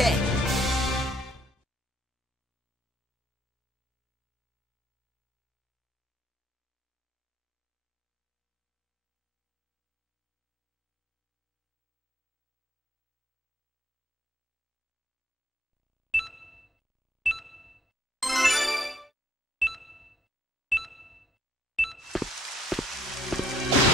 Okay.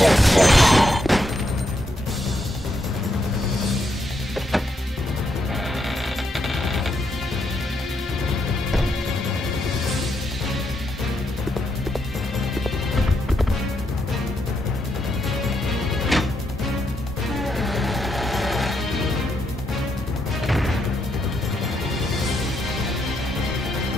Oh, oh, oh.